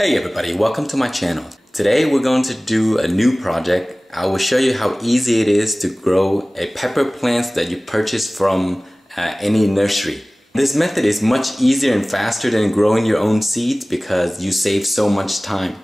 Hey everybody, welcome to my channel. Today we're going to do a new project. I will show you how easy it is to grow a pepper plant that you purchase from uh, any nursery. This method is much easier and faster than growing your own seeds because you save so much time.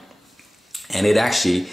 And it actually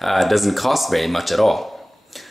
uh, doesn't cost very much at all.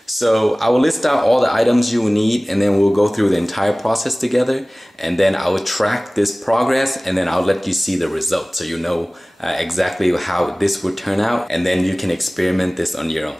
So I will list out all the items you will need and then we'll go through the entire process together and then I will track this progress and then I'll let you see the results so you know uh, exactly how this would turn out and then you can experiment this on your own.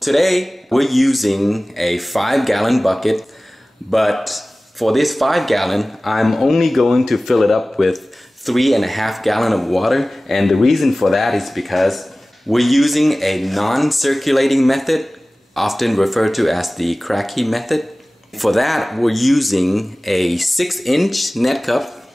Today we're using a five gallon bucket but for this five gallon I'm only going to fill it up with three and a half gallon of water and the reason for that is because we're using a non-circulating method often referred to as the Kratky method. For that, we're using a 6 inch net cup.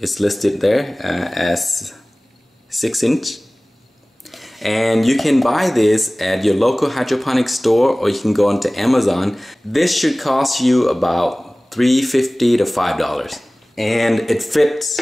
It's listed there uh, as 6 inch. And you can buy this at your local hydroponic store or you can go onto Amazon. This should cost you about $3.50 to $5. And it fits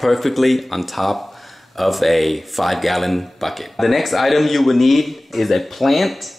perfectly on top of a five gallon bucket. The next item you will need is a plant.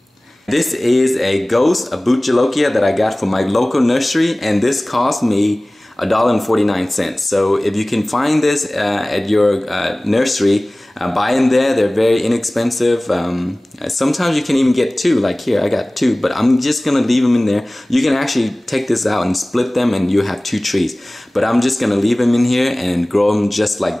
This is a ghost, a Bhut Jolokia that I got from my local nursery and this cost me $1.49. So if you can find this uh, at your uh, nursery, uh, buy in there. They're very inexpensive. Um, sometimes you can even get two, like here, I got two, but I'm just gonna leave them in there. You can actually take this out and split them and you have two trees. But I'm just gonna leave them in here and grow them just like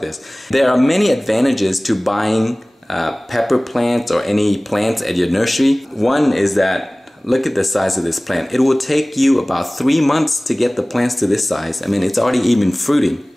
this. There are many advantages to buying uh, pepper plants or any plants at your nursery. One is that look at the size of this plant. It will take you about three months to get the plants to this size. I mean, it's already even fruiting.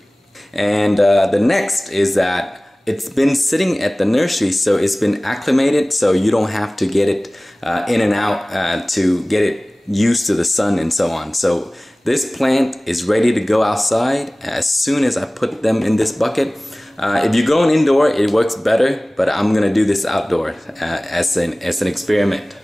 And uh, the next is that it's been sitting at the nursery so it's been acclimated so you don't have to get it uh, in and out uh, to get it used to the sun and so on so this plant is ready to go outside as soon as I put them in this bucket uh, if you're going indoor it works better but I'm gonna do this outdoor uh, as an as an experiment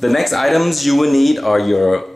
the next items you will need are your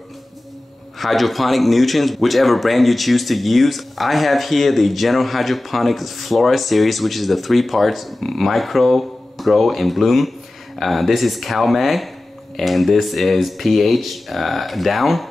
hydroponic nutrients, whichever brand you choose to use. I have here the General Hydroponics Flora series, which is the three parts, micro, grow, and bloom. Uh, this is CalMag, and this is pH uh, down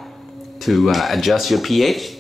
to uh, adjust your pH.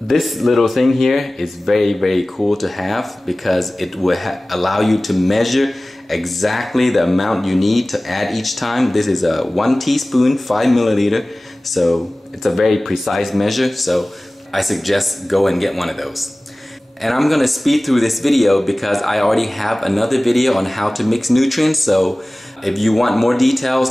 This little thing here is very, very cool to have because it will allow you to measure exactly the amount you need to add each time. This is a one teaspoon, five milliliter. So it's a very precise measure, so I suggest go and get one of those. And I'm gonna speed through this video because I already have another video on how to mix nutrients, so if you want more details,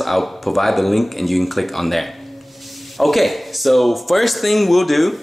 I'll provide the link and you can click on there. Okay, so first thing we'll do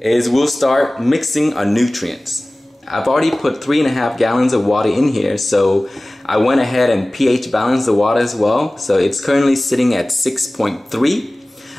is we'll start mixing our nutrients. I've already put three and a half gallons of water in here, so I went ahead and pH balanced the water as well. So it's currently sitting at 6.3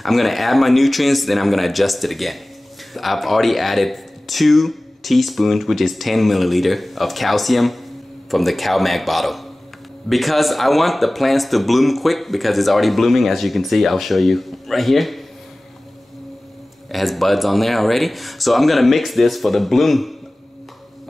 I'm gonna add my nutrients, then I'm gonna adjust it again. I've already added two teaspoons, which is 10 milliliter of calcium from the CalMag bottle. Because I want the plants to bloom quick, because it's already blooming, as you can see, I'll show you right here. It has buds on there already. So I'm gonna mix this for the bloom.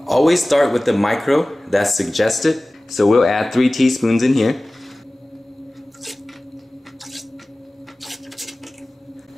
Always start with the micro, that's suggested. So we'll add three teaspoons in here.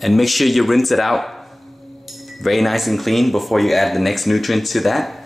and make sure you rinse it out very nice and clean before you add the next nutrient to that.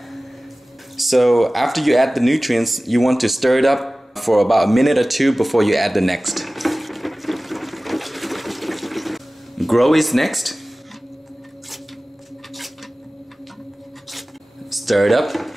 So after you add the nutrients, you want to stir it up for about a minute or two before you add the next. Grow is next. Stir it up.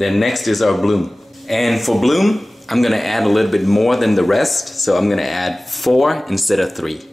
Then next is our bloom. And for bloom, I'm gonna add a little bit more than the rest, so I'm gonna add four instead of three.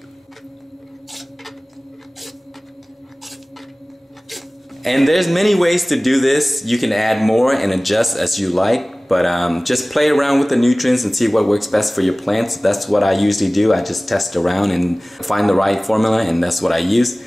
And there's many ways to do this. You can add more and adjust as you like, but um, just play around with the nutrients and see what works best for your plants. That's what I usually do. I just test around and find the right formula and that's what I use.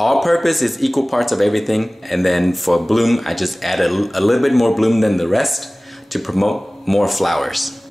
All purpose is equal parts of everything and then for bloom I just add a, a little bit more bloom than the rest to promote more flowers.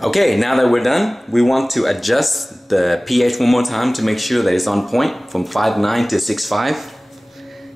Okay, now that we're done, we want to adjust the pH one more time to make sure that it's on point from 5.9 to 6.5.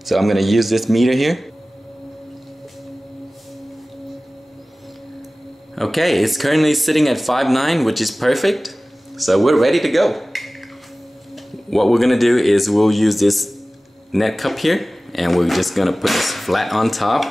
So I'm gonna use this meter here. Okay, it's currently sitting at 5.9 which is perfect. So we're ready to go. What we're gonna do is we'll use this net cup here and we're just gonna put this flat on top.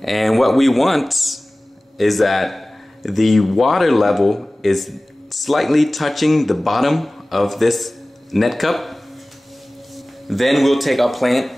And what we want is that the water level is slightly touching the bottom of this net cup. Then we'll take our plant.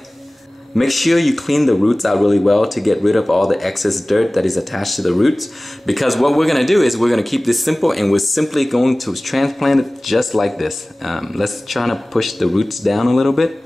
Make sure you clean the roots out really well to get rid of all the excess dirt that is attached to the roots. Because what we're gonna do is we're gonna keep this simple and we're simply going to transplant it just like this. Um, let's try to push the roots down a little bit.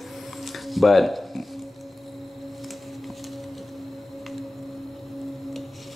But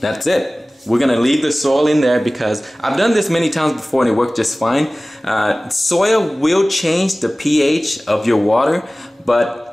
that's it we're gonna leave the soil in there because I've done this many times before and it worked just fine. Uh, soil will change the pH of your water, but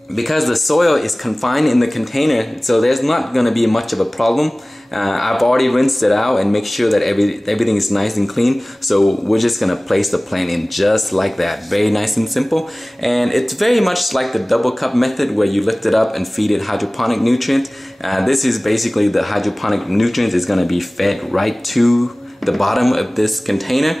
because the soil is confined in the container, so there's not gonna be much of a problem. Uh, I've already rinsed it out and make sure that every, everything is nice and clean. So we're just gonna place the plant in just like that. Very nice and simple. And it's very much like the double cup method where you lift it up and feed it hydroponic nutrients. Uh, this is basically the hydroponic nutrients is gonna be fed right to the bottom of this container.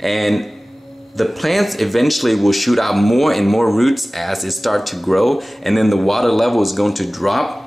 And the plants eventually will shoot out more and more roots as it start to grow and then the water level is going to drop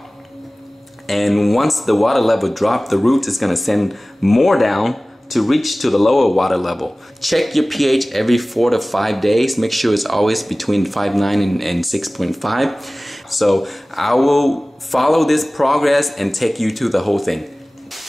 and once the water level drop the root is going to send more down to reach to the lower water level. Check your pH every four to five days. Make sure it's always between 5.9 and, and 6.5. So I will follow this progress and take you to the whole thing.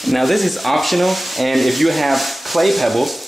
Now this is optional and if you have clay pebbles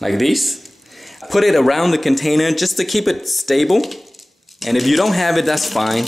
like these, put it around the container just to keep it stable. And if you don't have it, that's fine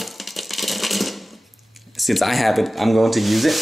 since I have it, I'm going to use it.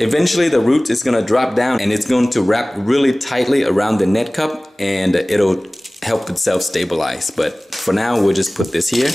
Eventually the root is gonna drop down and it's going to wrap really tightly around the net cup and it'll help itself stabilize. But for now, we'll just put this here.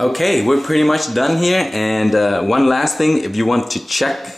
Okay, we're pretty much done here. And uh, one last thing, if you want to check,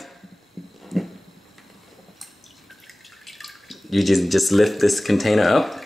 you just, just lift this container up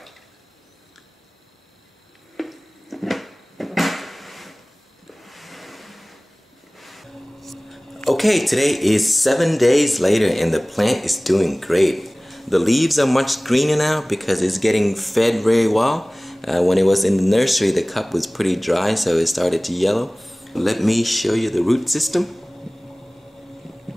Okay, today is seven days later and the plant is doing great. The leaves are much greener now because it's getting fed very well. Uh, when it was in the nursery, the cup was pretty dry, so it started to yellow. Let me show you the root system.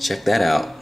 Check that out.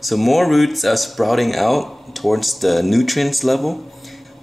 So more roots are sprouting out towards the nutrients level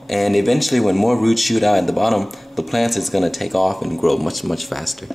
and eventually when more roots shoot out at the bottom, the plant is going to take off and grow much, much faster.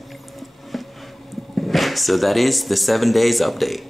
So that is the 7 days update.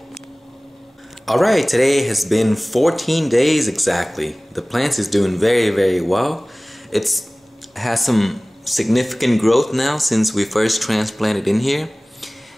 Alright, today has been 14 days exactly. The plant is doing very, very well. It's has some significant growth now since we first transplanted in here.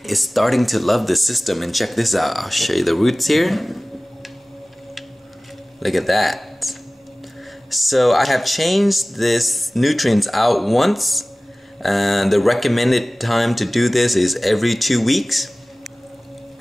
It's starting to love the system and check this out. I'll show you the roots here. Look at that. So I have changed this nutrients out once and the recommended time to do this is every two weeks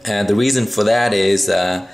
and the reason for that is uh,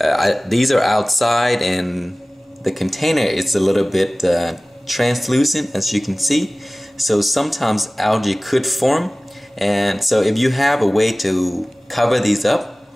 uh, I, these are outside and the container is a little bit uh, translucent as you can see. So sometimes algae could form. And so if you have a way to cover these up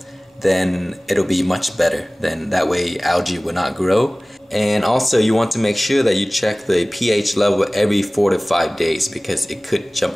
then it'll be much better then that way algae will not grow. And also you want to make sure that you check the pH level every four to five days because it could jump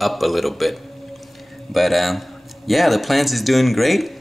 up a little bit. But uh, yeah, the plants is doing great.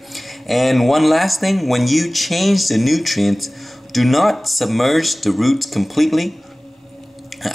And one last thing, when you change the nutrients, do not submerge the roots completely.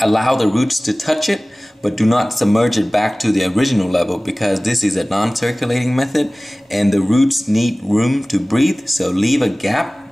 Allow the roots to touch it, but do not submerge it back to the original level because this is a non-circulating method and the roots need room to breathe. So leave a gap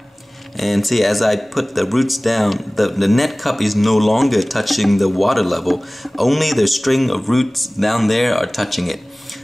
and see as I put the roots down the, the net cup is no longer touching the water level only the string of roots down there are touching it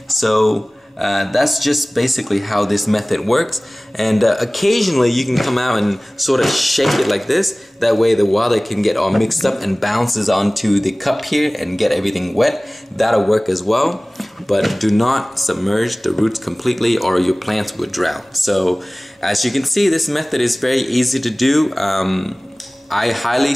so uh, that's just basically how this method works. And uh, occasionally you can come out and sort of shake it like this. That way the water can get all mixed up and bounces onto the cup here and get everything wet. That'll work as well. But do not submerge the roots completely or your plants will drown. So as you can see this method is very easy to do. Um, I highly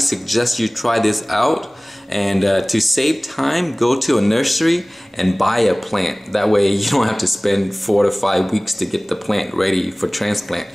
suggest you try this out and uh, to save time go to a nursery and buy a plant. That way you don't have to spend four to five weeks to get the plant ready for transplant.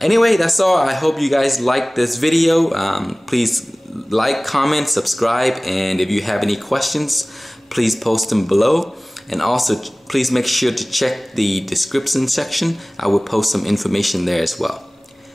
Anyway that's all. I hope you guys like this video. Um, please like comment subscribe and if you have any questions please post them below. And also please make sure to check the description section. I will post some information there as well.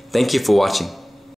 Thank you for watching